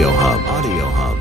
Audio Hub. Audio Hub.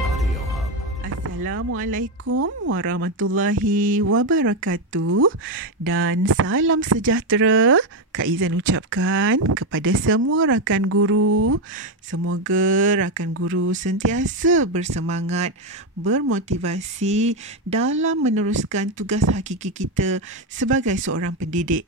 Assalamualaikum warahmatullahi wabarakatuh dan salam sejahtera Kak Izan ucapkan kepada semua rakan guru. Semoga rakan guru sentiasa bersemangat, bermotivasi dalam meneruskan tugas hakiki kita sebagai seorang pendidik.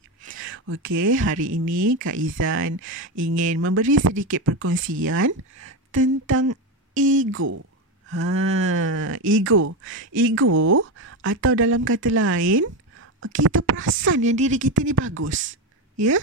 Okey, hari ini Kak Izan ingin memberi sedikit perkongsian tentang ego. Ha, ego. Ego atau dalam kata lain, kita perasan yang diri kita ni bagus. Ya?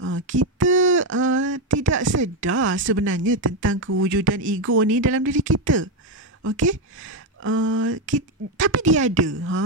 Uh, kita uh, tidak sedar sebenarnya tentang kewujudan ego ni dalam diri kita. Okey? Uh, kita, tapi dia ada. Ha,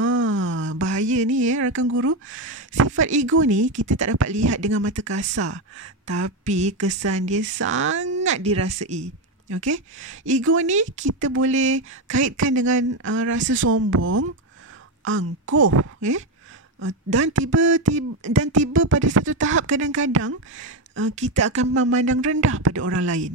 bahaya ni ya rakan guru. Sifat ego ni kita tak dapat lihat dengan mata kasar. Tapi kesan dia sangat dirasai. Okey. Ego ni kita boleh kaitkan dengan uh, rasa sombong, angkuh, eh. Uh, dan tiba, tiba dan tiba pada satu tahap kadang-kadang uh, kita akan memandang rendah pada orang lain.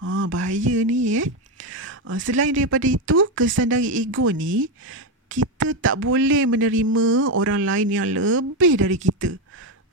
Ha, bahaya ni eh. Uh, selain daripada itu, kesan dari ego ni kita tak boleh menerima orang lain yang lebih dari kita.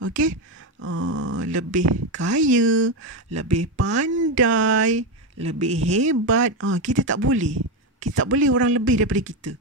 Okey. Uh, lebih kaya, lebih pandai, lebih hebat, ah, kita tak boleh. Kita tak boleh orang lebih daripada kita.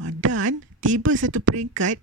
Ah, dan tiba satu peringkat,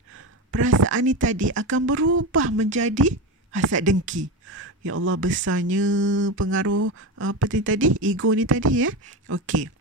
perasaan ni tadi akan berubah menjadi hasad dengki. Ya Allah besarnya pengaruh apa ni tadi? Ego ni tadi ya. Okey.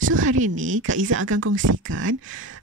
So hari ini Kak Iza akan kongsikan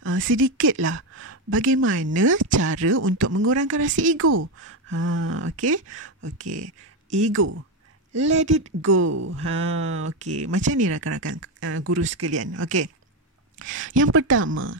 uh, sedikitlah bagaimana cara untuk mengurangkan rasa ego. Ha, okey. Okey. Ego let it go. Ha, okey. Macam ni rakan-rakan uh, guru sekalian. Okey. Yang pertama,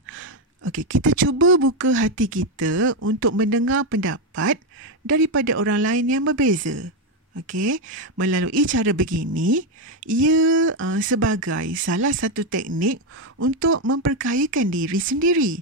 okey, kita cuba buka hati kita untuk mendengar pendapat daripada orang lain yang berbeza. Okey, melalui cara begini, ia uh, sebagai salah satu teknik untuk memperkayakan diri sendiri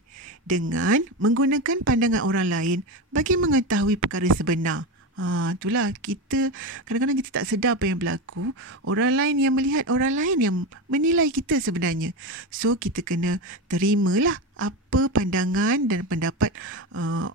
dengan menggunakan pandangan orang lain bagi mengetahui perkara sebenar. Ha, itulah kita kadang-kadang kita tak sedar apa yang berlaku. Orang lain yang melihat orang lain yang menilai kita sebenarnya. So kita kena terimalah apa pandangan dan pendapat uh,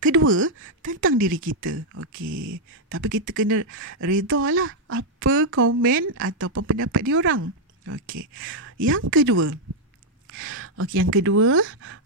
kedua tentang diri kita. Okey. Tapi kita kena redalah apa komen ataupun pendapat diorang. Okey. Yang kedua, Okey, yang kedua,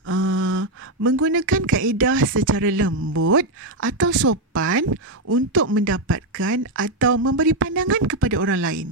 uh, menggunakan kaedah secara lembut atau sopan untuk mendapatkan atau memberi pandangan kepada orang lain.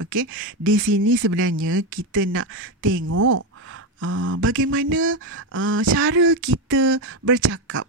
Okey, di sini sebenarnya kita nak tengok uh, bagaimana uh, cara kita bercakap.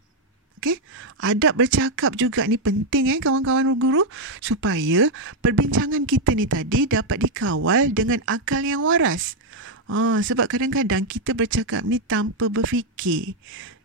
Okey, adab bercakap juga ni penting eh kawan-kawan guru supaya perbincangan kita ni tadi dapat dikawal dengan akal yang waras. Ha, sebab kadang-kadang kita bercakap ni tanpa berfikir.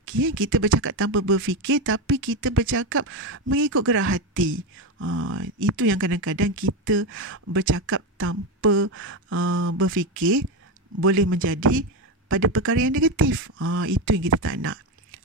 Okay, kita bercakap tanpa berfikir tapi kita bercakap mengikut gerak hati. Ha, itu yang kadang-kadang kita bercakap tanpa uh, berfikir boleh menjadi pada perkara yang negatif. Ha, itu yang kita tak nak.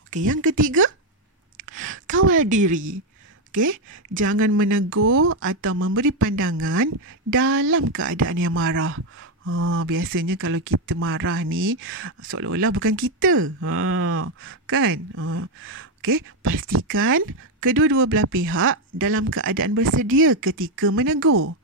Okay, yang ketiga, kawal diri. Okay, jangan menegur atau memberi pandangan dalam keadaan yang marah. Ha, biasanya kalau kita marah ni seolah-olah bukan kita. Ha, kan? Ha. Okey, pastikan kedua-dua belah pihak dalam keadaan bersedia ketika menegur.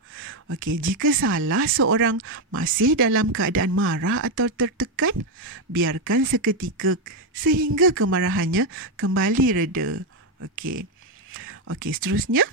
Okey, jika salah seorang masih dalam keadaan marah atau tertekan, biarkan seketika sehingga kemarahannya kembali reda. Okey. Okey, seterusnya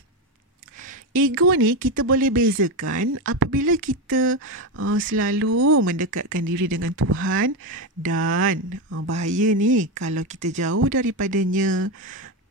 ego ni kita boleh bezakan apabila kita uh, selalu mendekatkan diri dengan Tuhan dan uh, bahaya ni kalau kita jauh daripadanya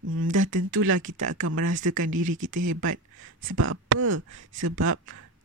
um, dah tentulah kita akan merasakan diri kita hebat sebab apa sebab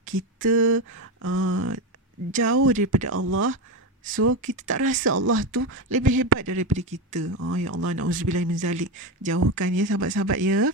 kita uh, jauh daripada Allah So kita tak rasa Allah tu lebih hebat daripada kita. Oh ya Allah nauzubillah min zalik. Jauhkan ya sahabat-sahabat ya.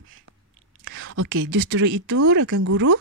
Okey, justru itu rakan guru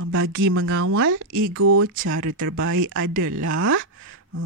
bagi mengawal ego cara terbaik adalah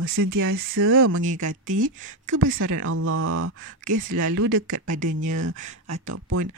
sentiasa mengingati kebesaran Allah. Okey, selalu dekat padanya ataupun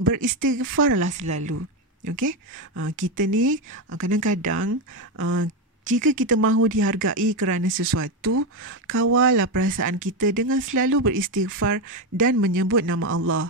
beristighfarlah selalu. Okey, uh, kita ni uh, kadang-kadang uh, jika kita mahu dihargai kerana sesuatu, kawallah perasaan kita dengan selalu beristighfar dan menyebut nama Allah.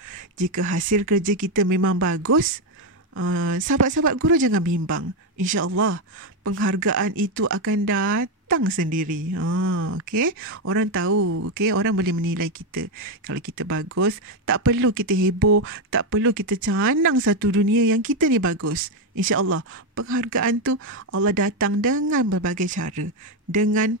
Jika hasil kerja kita memang bagus, uh, sahabat-sahabat guru jangan bimbang. InsyaAllah penghargaan itu akan datang sendiri. Ha, okay. Orang tahu. Okay. Orang boleh menilai kita. Kalau kita bagus, tak perlu kita heboh. Tak perlu kita canang satu dunia yang kita ni bagus. InsyaAllah penghargaan tu Allah datang dengan berbagai cara. Dengan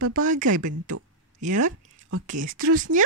berbagai bentuk. Ya. Okey. Seterusnya.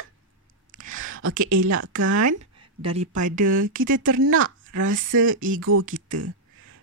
Okey. Elakkan daripada kita ternak rasa ego kita.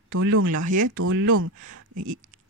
Tolonglah ya. Tolong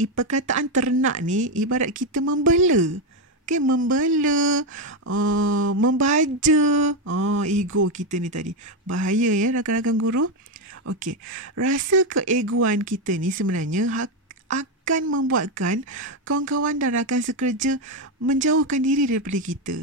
perkataan ternak ni ibarat kita membela. Okay, membela, uh, membaja uh, ego kita ni tadi. Bahaya ya rakan-rakan guru. Okey, rasa keegoan kita ni sebenarnya ha- akan membuatkan kawan-kawan dan rakan sekerja menjauhkan diri daripada kita.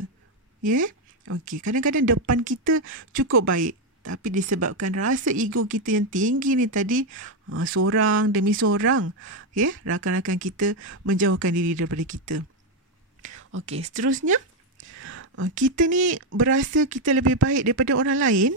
Ya? Yeah? Okey, kadang-kadang depan kita cukup baik. Tapi disebabkan rasa ego kita yang tinggi ni tadi, ha, seorang demi seorang, okay, rakan-rakan kita menjauhkan diri daripada kita. Okey, seterusnya, ha, kita ni berasa kita lebih baik daripada orang lain.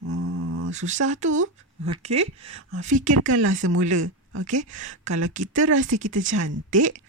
Ha, susah tu. Okey, ha, fikirkanlah semula. Okey, kalau kita rasa kita cantik,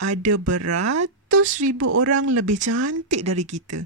ada beratus ribu orang lebih cantik dari kita.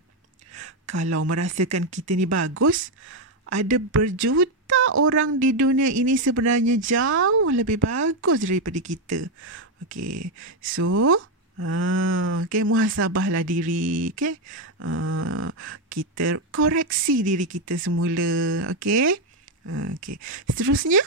Kalau merasakan kita ni bagus, ada berjuta orang di dunia ini sebenarnya jauh lebih bagus daripada kita. Okay. So, uh, okay, muhasabahlah diri. Okay. Uh, kita koreksi diri kita semula. Okay. Uh, okay. Seterusnya,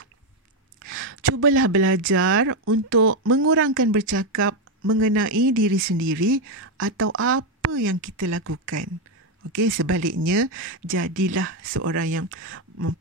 cubalah belajar untuk mengurangkan bercakap mengenai diri sendiri atau apa yang kita lakukan. Okey, sebaliknya jadilah seorang yang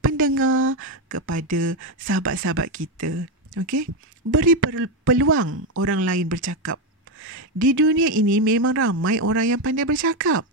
pendengar kepada sahabat-sahabat kita. Okey, beri peluang orang lain bercakap. Di dunia ini memang ramai orang yang pandai bercakap,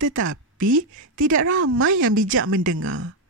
tetapi tidak ramai yang bijak mendengar.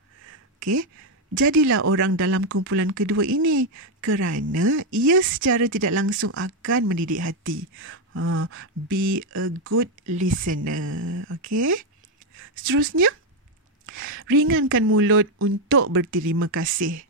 Okey, jadilah orang dalam kumpulan kedua ini kerana ia secara tidak langsung akan mendidik hati. Uh, be a good listener. Okay. Seterusnya, ringankan mulut untuk berterima kasih.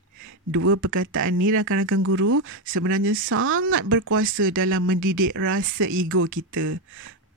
Dua perkataan ni rakan-rakan guru sebenarnya sangat berkuasa dalam mendidik rasa ego kita.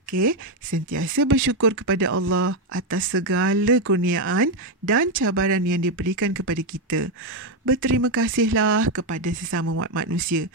Okay, sentiasa bersyukur kepada Allah atas segala kurniaan dan cabaran yang diberikan kepada kita. Berterima kasihlah kepada sesama manusia.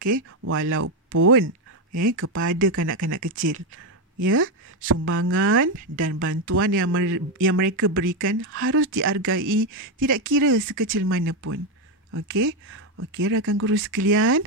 Okay, walaupun eh, kepada kanak-kanak kecil ya sumbangan dan bantuan yang yang mereka berikan harus dihargai tidak kira sekecil mana pun. Okey? Okey rakan guru sekalian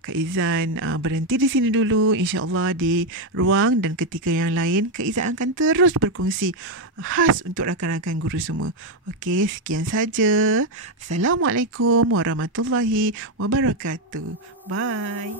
Kak Izan uh, berhenti di sini dulu. Insyaallah di ruang dan ketika yang lain Kak Izan akan terus berkongsi khas untuk rakan-rakan guru semua. Okey sekian saja. Assalamualaikum warahmatullahi wabarakatuh. Bye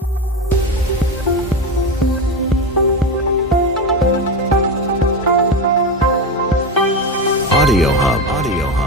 Audio Hub. Audio Hub.